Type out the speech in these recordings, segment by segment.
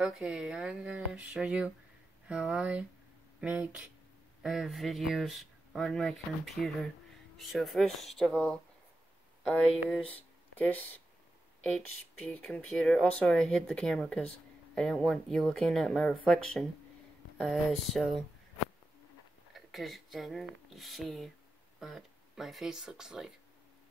Okay, I'm gonna show you how I make uh, videos on my computer. So first of all, I use this HP computer. Also, I hid the camera because I didn't want you looking at my reflection. Uh, so, because then you see what my face looks like.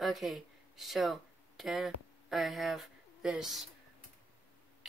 Okay, so then I have this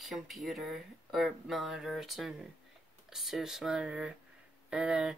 computer or monitor. It's an Asus monitor, and then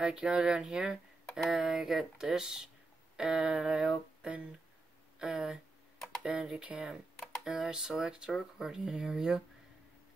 I go down here and I get this, and I open uh, Bandicam, and I select the recording area,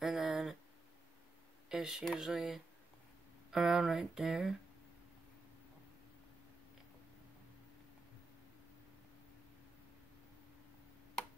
and then it's usually around right there.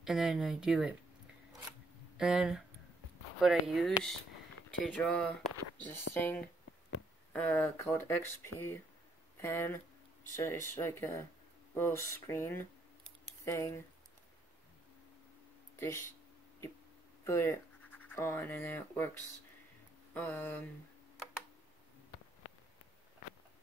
And then I do it. And what I use to draw this thing uh, called XP pen. So it's like a little screen thing. Just you put it on and it works. Um,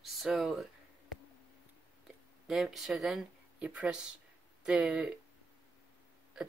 so then so then you press the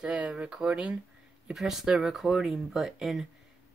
the recording you press the recording button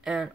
and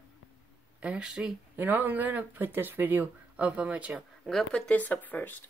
actually, you know, I'm gonna put this video up on my channel. I'm gonna put this up first,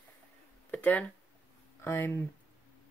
but then I'm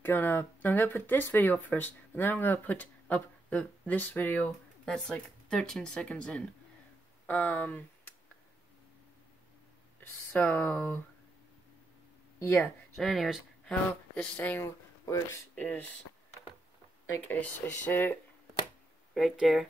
gonna I'm gonna put this video up first, and then I'm gonna put up the this video that's like 13 seconds in. Um. So. Yeah. So, anyways, how this thing works is like I, I it right there.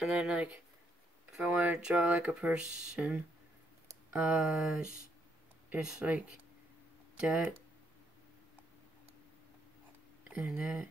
And then like, if I want to draw like a person, uh, it's like that and that.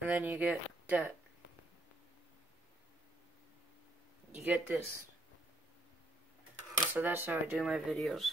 And then you get that. You get this. And so that's how I do my videos.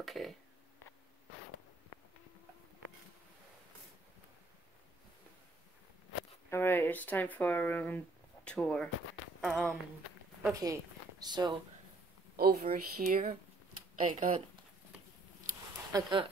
Okay. It's time for a room tour. Um, okay, so over here, I got, I got,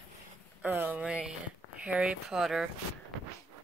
uh, my Harry Potter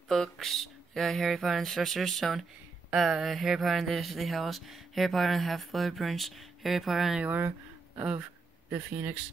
books. I got Harry Potter and the Sorcerer's Stone, uh, Harry Potter and the Deathly Hallows, Harry Potter and the Half-Blood Prince, Harry Potter and the Order of the Phoenix,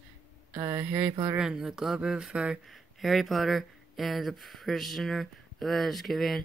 uh, Harry Potter and the Goblet of Fire, Harry Potter and the Prisoner of Azkaban,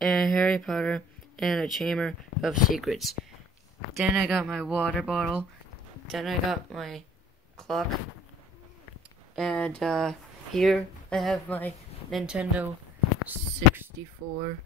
and Harry Potter and a Chamber of Secrets. Then I got my water bottle. Then I got my clock. And uh, here I have my Nintendo 64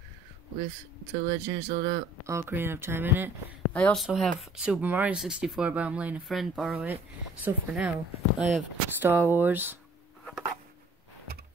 with The Legend of Zelda Ocarina of Time in it. I also have Super Mario 64, but I'm letting a friend borrow it. So for now, I have Star Wars,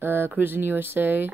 uh, Cruis'n USA,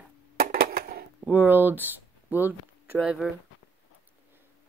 Worlds World Driver,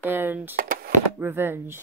and Revenge,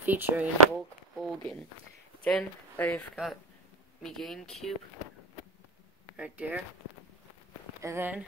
featuring Hulk Hogan. Then I've got me GameCube right there, and then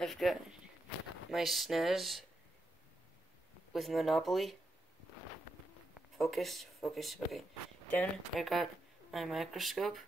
I've got my SNES with Monopoly. Focus, focus, okay. Then I got my microscope.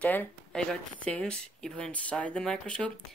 Then I got the things you put inside the microscope.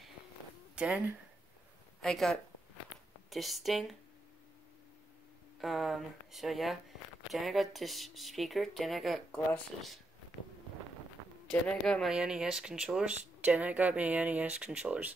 Then I got this thing. Um, so yeah. Then I got this speaker. Then I got glasses. Then I got my NES controllers. Then I got my NES controllers.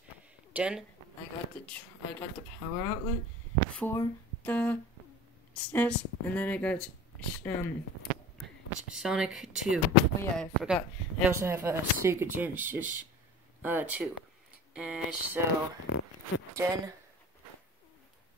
Then I got the I got the power outlet for the SNES, and then I got um Sonic 2. Oh yeah, I forgot. I also have a Sega Genesis uh, 2. And so, then,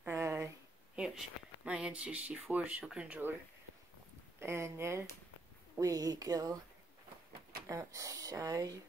uh, here's my N64 show controller. And then we go outside.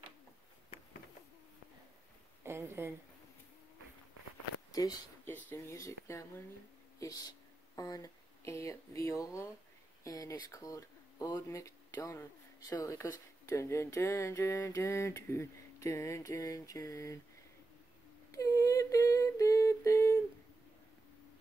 And then this is the music that learning. It's on a viola and it's called Old MacDonald. So it goes Dun dun dun dun dun dun dun dun dun.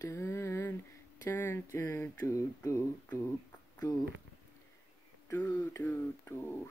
Dun dun dun do do do do do do do.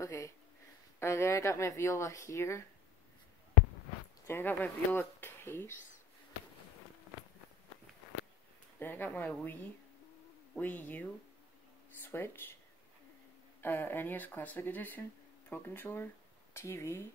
Okay. Uh, then I got my viola here. Then I got my viola case. Then I got my Wii, Wii U, Switch, uh, NES Classic Edition, Pro Controller, TV.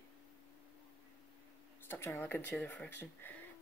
Stop trying to look into the friction.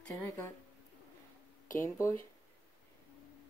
Then I got Game Boy.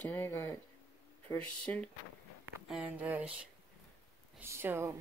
Then I got Person, and uh, so.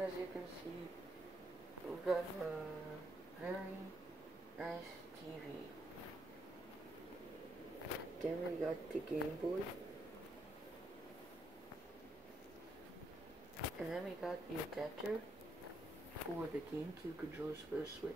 As you can see, we've got a very nice TV. Then we got the Game Boy. And then we got the adapter for the GameCube controllers for the Switch.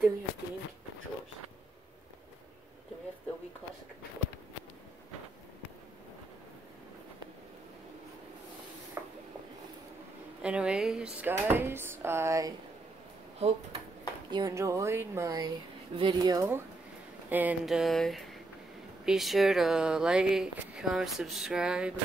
Then we have GameCube controllers. Then we have the Wii Classic Anyways, guys, I hope you enjoyed my video, and uh, be sure to like, comment, subscribe.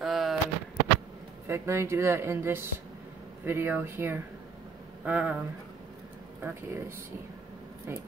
Um, in fact, let me do that in this video here. Um, okay, let's see. Wait,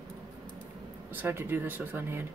it's hard to do this with one hand.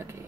Okay.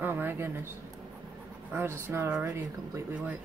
Oh my goodness. How is this not already completely white?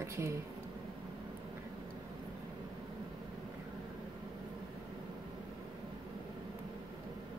Okay.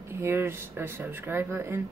Here's a subscribe button,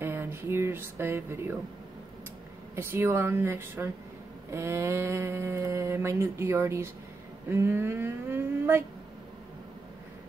and here's a video. I see you on the next one and my new Diartes. Mm, bye.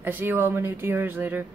I see you all minute Diartes later.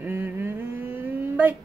Mm, bye.